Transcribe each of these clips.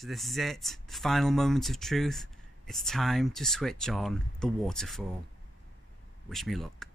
So this is it, the final moment of truth. It's time to switch on the waterfall. Wish me luck.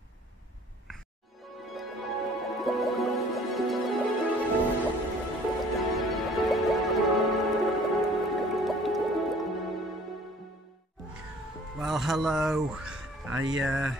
Well, hello. I uh,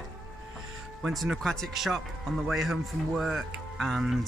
went to an aquatic shop on the way home from work and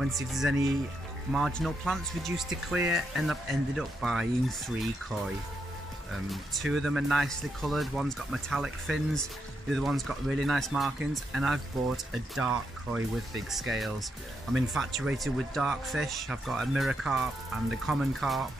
went to see if there's any marginal plants reduced to clear and I've ended up buying three koi. Um, two of them are nicely coloured, one's got metallic fins, the other one's got really nice markings and I've bought a dark koi with big scales. I'm infatuated with dark fish, I've got a mirror carp and a common carp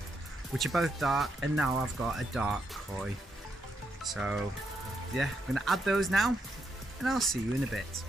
which are both dark and now I've got a dark koi. So yeah, I'm going to add those now and I'll see you in a bit.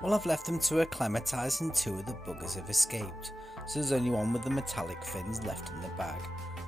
Well, I've left them to acclimatise and two of the buggers have escaped. So there's only one with the metallic fins left in the bag.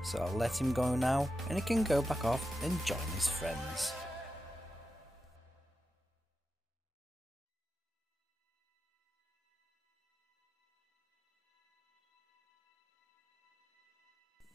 So I'll let him go now and he can go back off and join his friends.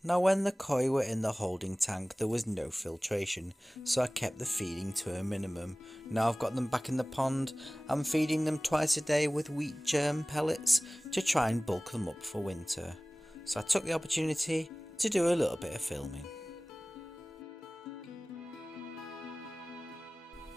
Now when the koi were in the holding tank there was no filtration, so I kept the feeding to a minimum. Now I've got them back in the pond, I'm feeding them twice a day with wheat germ pellets to try and bulk them up for winter. So I took the opportunity to do a little bit of filming.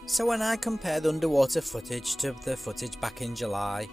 So when I compare the underwater footage to the footage back in July,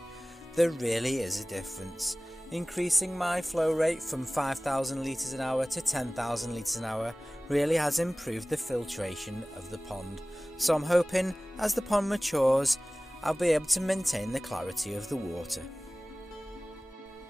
there really is a difference. Increasing my flow rate from 5,000 litres an hour to 10,000 litres an hour really has improved the filtration of the pond, so I'm hoping as the pond matures I'll be able to maintain the clarity of the water.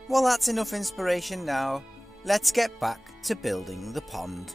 Well that's enough inspiration now, let's get back to building the pond.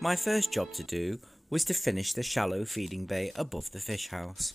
My first job to do was to finish the shallow feeding bay above the fish house.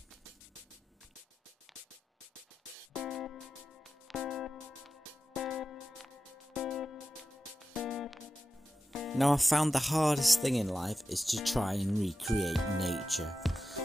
Now I found the hardest thing in life is to try and recreate nature.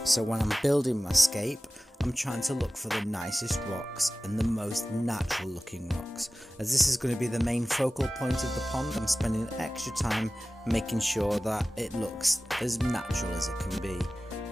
So when I'm building my scape, I'm trying to look for the nicest rocks and the most natural looking rocks. As this is going to be the main focal point of the pond, I'm spending extra time making sure that it looks as natural as it can be,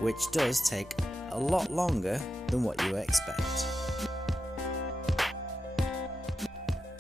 which does take a lot longer than what you expect.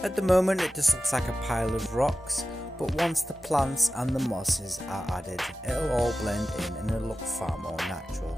At the moment it just looks like a pile of rocks, but once the plants and the mosses are added, it'll all blend in and it'll look far more natural.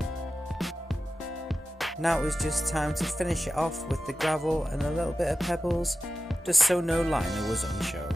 Now it was just time to finish it off with the gravel and a little bit of pebbles, just so no liner was on show.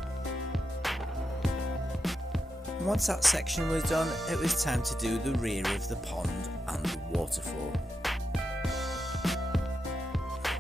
Once that section was done, it was time to do the rear of the pond and the waterfall.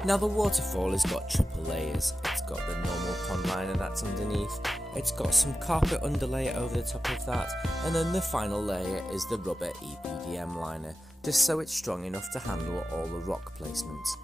Now the waterfall has got triple layers. It's got the normal pond liner that's underneath, it's got some carpet underlay over the top of that, and then the final layer is the rubber EPDM liner, just so it's strong enough to handle all the rock placements.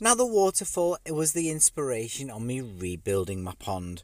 Now the waterfall, it was the inspiration on me rebuilding my pond.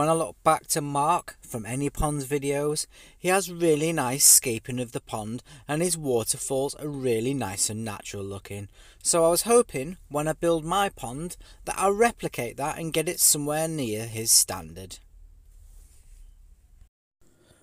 When I look back to Mark from Any Ponds videos, he has really nice scaping of the pond and his waterfalls are really nice and natural looking. So I was hoping when I build my pond that I'll replicate that and get it somewhere near his standard.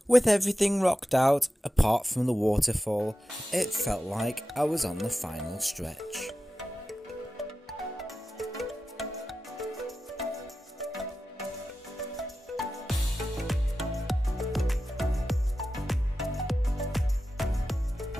With everything rocked out apart from the waterfall, it felt like I was on the final stretch.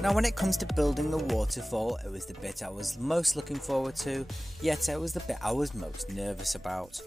Now when it comes to building the waterfall, it was the bit I was most looking forward to, yet it was the bit I was most nervous about.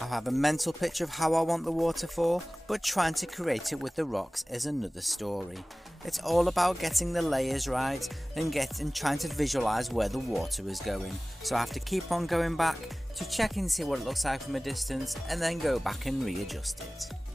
I have a mental picture of how I want the waterfall, but trying to create it with the rocks is another story. It's all about getting the layers right and getting trying to visualize where the water is going. So I have to keep on going back to check and see what it looks like from a distance and then go back and readjust it.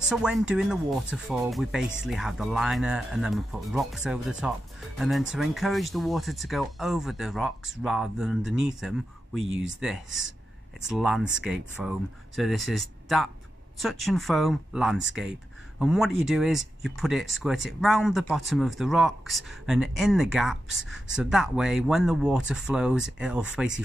So when doing the waterfall, we basically have the liner and then we put rocks over the top. And then to encourage the water to go over the rocks rather than underneath them, we use this. It's landscape foam. So this is DAP Touch 'n Foam Landscape. and what you do is you put it squirt it round the bottom of the rocks and in the gaps so that way when the water flows it'll basically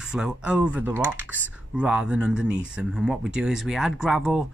flow over the rocks rather than underneath them and what we do is we add gravel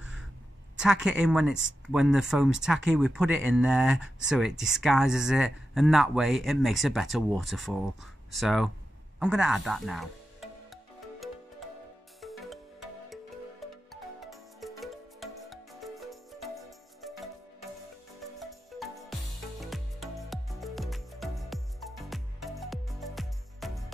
tack it in when it's when the foam's tacky we put it in there so it disguises it and that way it makes a better waterfall. So I'm to add that now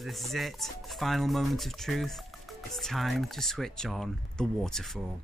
So this is it, final moment of truth. It's time to switch on the waterfall.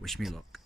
Wish me luck.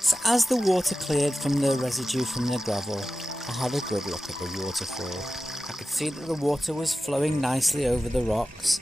So as the water cleared from the residue from the gravel, I had a good look at the waterfall. I could see that the water was flowing nicely over the rocks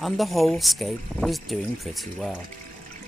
and the whole scape was doing pretty well.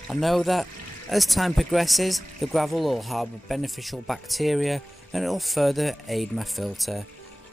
I know that as time progresses the gravel will harbour beneficial bacteria and it will further aid my filter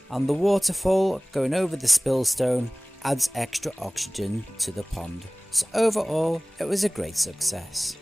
and the waterfall going over the spillstone adds extra oxygen to the pond. So overall it was a great success.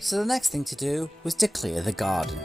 So the next thing to do was to clear the garden.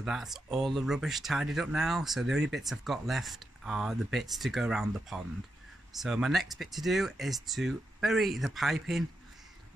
So that's all the rubbish tidied up now. So the only bits I've got left are the bits to go around the pond. So my next bit to do is to bury the piping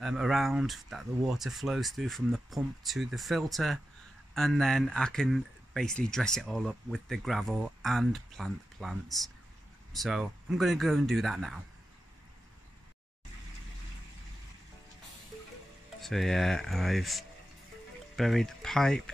um, around that the water flows through from the pump to the filter and then I can basically dress it all up with the gravel and plant the plants. So I'm going to go and do that now. So yeah, I've buried the pipe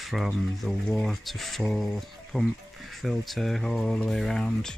from the waterfall pump filter all the way around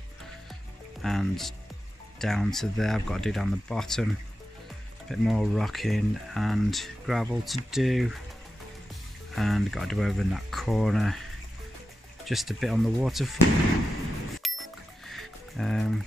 and down to there. I've got to do down the bottom. A bit more rocking and gravel to do. And got to do over in that corner. Just a bit on the waterfall. Um,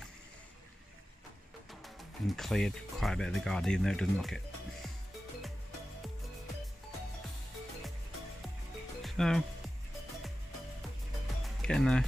and cleared quite a bit of the garden though it doesn't look it. So, getting there.